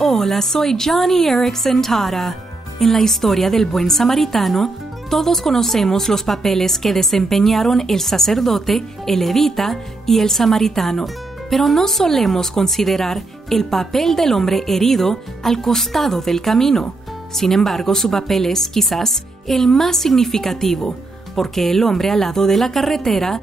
Hola, soy Johnny Erickson Tara. En la historia del buen samaritano, todos conocemos los papeles que desempeñaron el sacerdote, el levita y el samaritano, pero no solemos considerar el papel del hombre herido al costado del camino. Sin embargo, su papel es quizás el más significativo, porque el hombre al lado de la carretera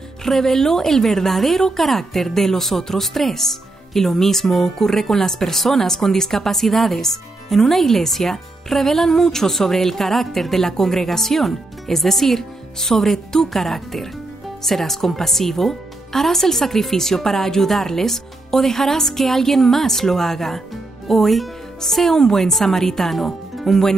reveló el verdadero carácter de los otros tres. Y lo mismo ocurre con las personas con discapacidades. En una iglesia revelan mucho sobre el carácter de la congregación, es decir, sobre tu carácter. ¿Serás compasivo? ¿Harás el sacrificio para ayudarles o dejarás que alguien más lo haga? Hoy, sé un buen samaritano, un buen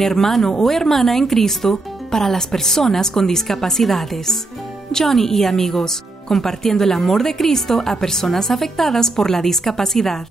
hermano o hermana en Cristo para las personas con discapacidades. Johnny y amigos, compartiendo el amor de Cristo a personas afectadas por la discapacidad.